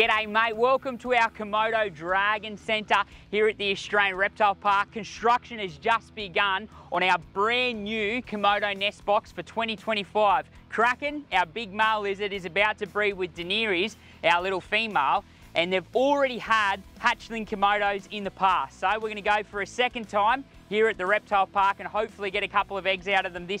G'day mate, welcome to our Komodo Dragon Centre here at the Australian Reptile Park. Construction has just begun on our brand new Komodo nest box for 2025. Kraken, our big male lizard, is about to breed with Daenerys, our little female, and they've already had hatchling Komodos in the past. So we're gonna go for a second time here at the Reptile Park and hopefully get a couple of eggs out of them this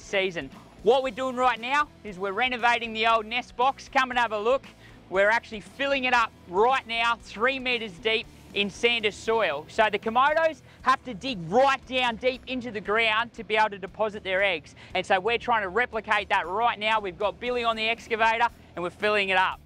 season. What we're doing right now is we're renovating the old nest box. Come and have a look. We're actually filling it up right now, three metres deep in Sandus soil. So the Komodos have to dig right down deep into the ground to be able to deposit their eggs. And so we're trying to replicate that right now. We've got Billy on the excavator and we're filling it up.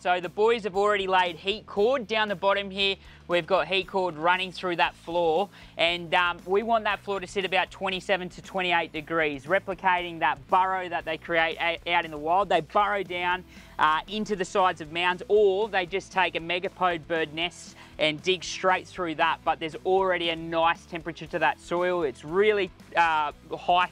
So the boys have already laid heat cord down the bottom here. We've got heat cord running through that floor. And um, we want that floor to sit about 27 to 28 degrees, replicating that burrow that they create out in the wild. They burrow down uh, into the sides of mounds or they just take a megapode bird nest and dig straight through that. But there's already a nice temperature to that soil. It's really uh, high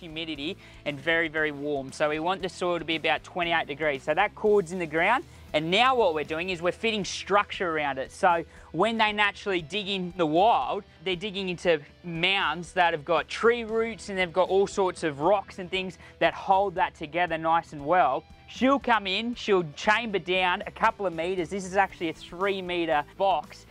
humidity and very very warm. So we want the soil to be about 28 degrees. So that cord's in the ground and now what we're doing is we're fitting structure around it. So when they naturally dig in the wild, they're digging into mounds that have got tree roots and they've got all sorts of rocks and things that hold that together nice and well. She'll come in, she'll chamber down a couple of meters. This is actually a three meter box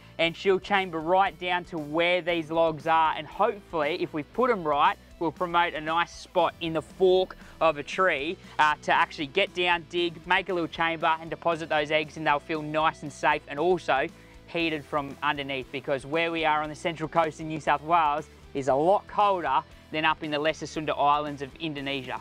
and she'll chamber right down to where these logs are. And hopefully, if we put them right, we'll promote a nice spot in the fork of a tree uh, to actually get down, dig, make a little chamber and deposit those eggs and they'll feel nice and safe and also heated from underneath because where we are on the central coast in New South Wales is a lot colder than up in the Lesser Sunda Islands of Indonesia.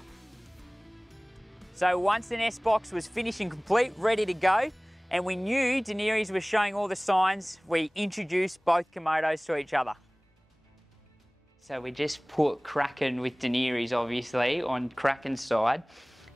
So once the nest box was finished and complete, ready to go, and we knew Daenerys was showing all the signs, we introduced both Komodos to each other. So we just put Kraken with Daenerys, obviously, on Kraken's side.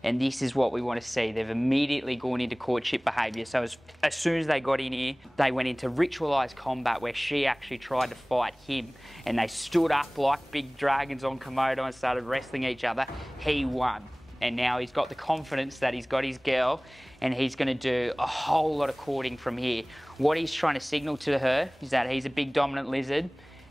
And this is what we want to see. They've immediately gone into courtship behaviour. So as, as soon as they got in here, they went into ritualised combat where she actually tried to fight him. And they stood up like big dragons on Komodo and started wrestling each other. He won. And now he's got the confidence that he's got his girl and he's going to do a whole lot of courting from here. What he's trying to signal to her is that he's a big dominant lizard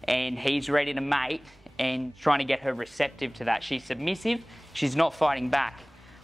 and he's ready to mate and trying to get her receptive to that. She's submissive, she's not fighting back,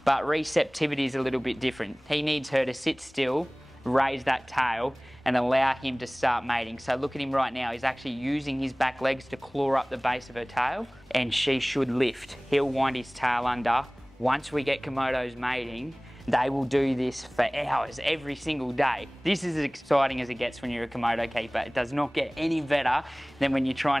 but receptivity is a little bit different. He needs her to sit still, raise that tail, and allow him to start mating. So look at him right now, he's actually using his back legs to claw up the base of her tail, and she should lift. He'll wind his tail under. Once we get Komodo's mating, they will do this for hours every single day. This is as exciting as it gets when you're a Komodo keeper. It does not get any better than when you're trying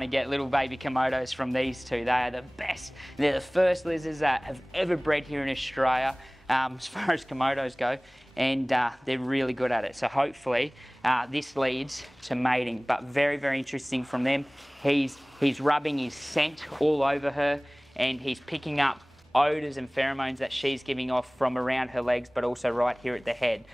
to get little baby Komodos from these two. They are the best. They're the first lizards that have ever bred here in Australia um, as far as Komodos go and uh, they're really good at it. So hopefully uh, this leads to mating, but very, very interesting from them. He's, he's rubbing his scent all over her and he's picking up odours and pheromones that she's giving off from around her legs, but also right here at the head.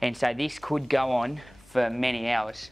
And so this could go on for many hours.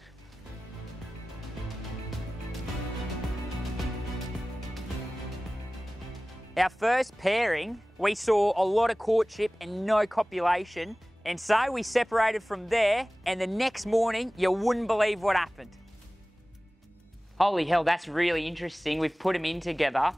Our first pairing, we saw a lot of courtship and no copulation. And so we separated from there, and the next morning, you wouldn't believe what happened. Holy hell, that's really interesting. We've put them in together,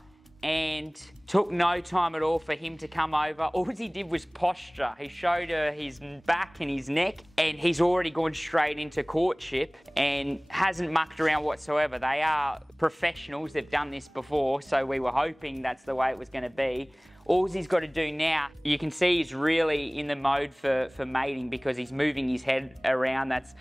and took no time at all for him to come over. All he did was posture. He showed her his back and his neck, and he's already gone straight into courtship and hasn't mucked around whatsoever. They are professionals, they've done this before, so we were hoping that's the way it was going to be. All he's got to do now, you can see he's really in the mode for, for mating because he's moving his head around. That's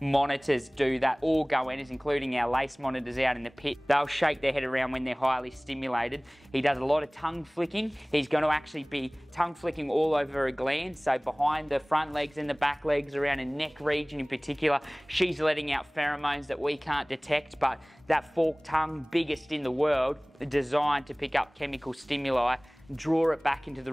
monitors do that. All goannas, including our lace monitors out in the pit, they'll shake their head around when they're highly stimulated. He does a lot of tongue flicking. He's going to actually be tongue flicking all over a gland. So behind the front legs and the back legs, around a neck region in particular, she's letting out pheromones that we can't detect, but that forked tongue, biggest in the world, designed to pick up chemical stimuli draw it back into the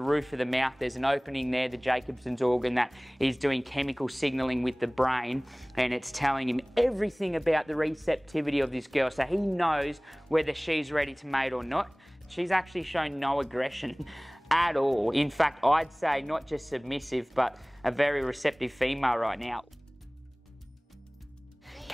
roof of the mouth. There's an opening there, the Jacobson's organ, that is doing chemical signaling with the brain, and it's telling him everything about the receptivity of this girl. So he knows whether she's ready to mate or not. She's actually shown no aggression at all. In fact, I'd say not just submissive, but a very receptive female right now.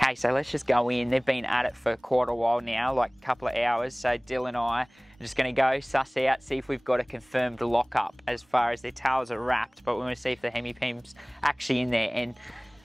Okay, so let's just go in. They've been at it for quite a while now, like a couple of hours. So Dill and I are just gonna go suss out, see if we've got a confirmed lockup as far as their tails are wrapped, but we wanna see if the hemipene's actually in there. And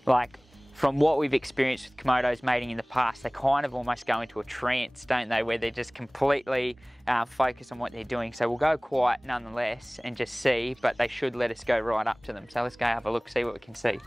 like, from what we've experienced with Komodos mating in the past, they kind of almost go into a trance, don't they, where they're just completely uh, focused on what they're doing. So we'll go quiet nonetheless and just see, but they should let us go right up to them. So let's go have a look, see what we can see.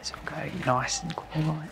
Okay, so we'll go nice and quiet.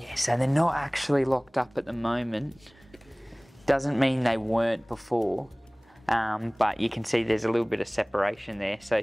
Yeah, so they're not actually locked up at the moment doesn't mean they weren't before, um, but you can see there's a little bit of separation there. So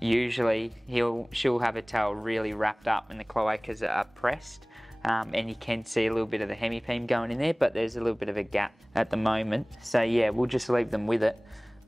usually he'll she'll have her tail really wrapped up and the cloacas are pressed. Um, and you can see a little bit of the hemipene going in there, but there's a little bit of a gap at the moment. So yeah, we'll just leave them with it.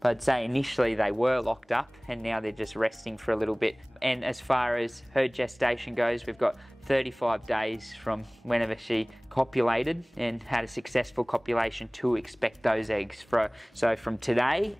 But I'd say initially they were locked up and now they're just resting for a little bit. And as far as her gestation goes, we've got 35 days from whenever she copulated and had a successful copulation to expect those eggs. So from today,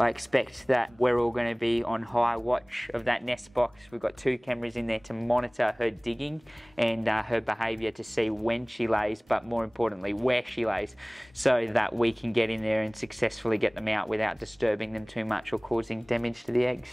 I expect that we're all going to be on high watch of that nest box. We've got two cameras in there to monitor her digging and uh, her behaviour to see when she lays, but more importantly, where she lays, so that we can get in there and successfully get them out without disturbing them too much or causing damage to the eggs.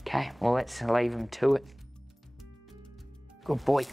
Okay, well, let's leave them to it. Good boy.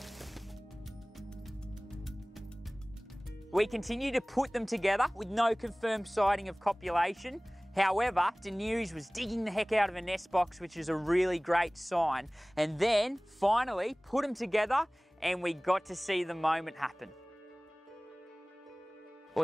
We continue to put them together with no confirmed sighting of copulation. However, Daenerys was digging the heck out of a nest box, which is a really great sign. And then finally put them together and we got to see the moment happen.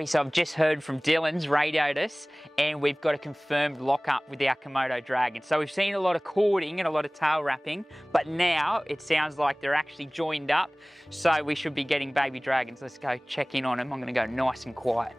So I've just heard from Dylan's radioed us and we've got a confirmed lockup with our Komodo dragon. So we've seen a lot of cording and a lot of tail wrapping, but now it sounds like they're actually joined up. So we should be getting baby dragons. Let's go check in on them. I'm gonna go nice and quiet.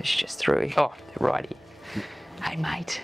It's just through, oh, they're right here. Hey mate,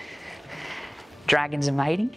dragons are mating.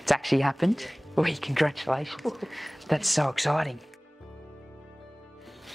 It's actually happened. Wee, congratulations. That's so exciting.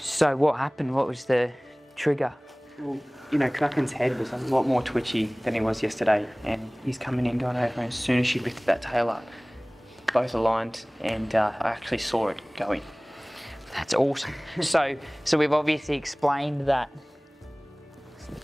So what happened? What was the trigger? Well, you know, Kraken's head was a lot more twitchy than he was yesterday, and he's coming in, going over, and as soon as she lifted that tail up, both aligned, and uh, I actually saw it going. That's awesome. so, so we've obviously explained that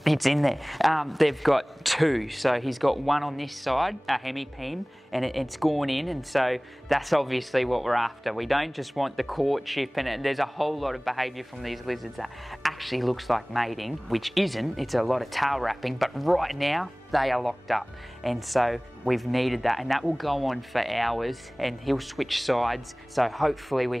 it's in there. Um, they've got two, so he's got one on this side, a hemipene, and it, has gone in, and so that's obviously what we're after. We don't just want the courtship, and it, there's a whole lot of behaviour from these lizards that actually looks like mating, which isn't. It's a lot of tail wrapping, but right now they are locked up, and so we've needed that, and that will go on for hours, and he'll switch sides. So hopefully we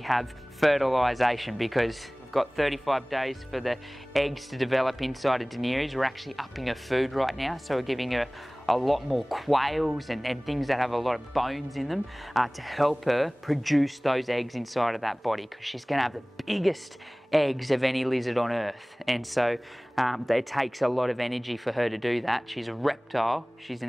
have fertilisation because got 35 days for the eggs to develop inside of Daenerys. We're actually upping her food right now, so we're giving her a lot more quails and, and things that have a lot of bones in them uh, to help her produce those eggs inside of that body because she's going to have the biggest eggs of any lizard on earth. And so um, it takes a lot of energy for her to do that. She's a reptile, she's an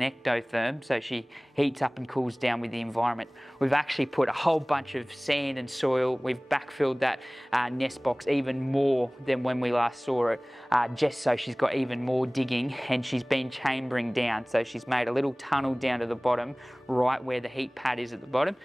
ectotherm, so she heats up and cools down with the environment. We've actually put a whole bunch of sand and soil, we've backfilled that uh, nest box even more than when we last saw it, uh, just so she's got even more digging and she's been chambering down. So she's made a little tunnel down to the bottom, right where the heat pad is at the bottom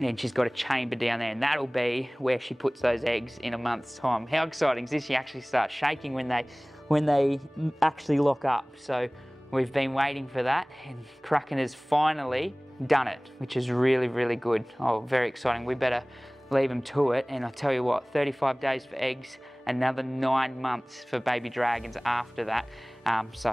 and she's got a chamber down there and that'll be where she puts those eggs in a month's time. How exciting is this? She actually starts shaking when they when they actually lock up. So we've been waiting for that and Kraken has finally done it, which is really, really good. Oh, very exciting. We better leave them to it. And I tell you what, 35 days for eggs, another nine months for baby dragons after that. Um, so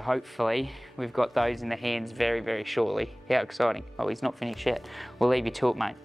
hopefully we've got those in the hands very, very shortly. How exciting. Oh, he's not finished yet. We'll leave you to it, mate.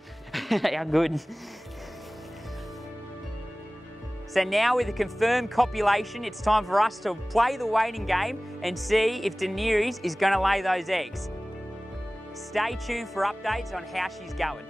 How good. So now with a confirmed copulation, it's time for us to play the waiting game and see if Daenerys is going to lay those eggs. Stay tuned for updates on how she's going.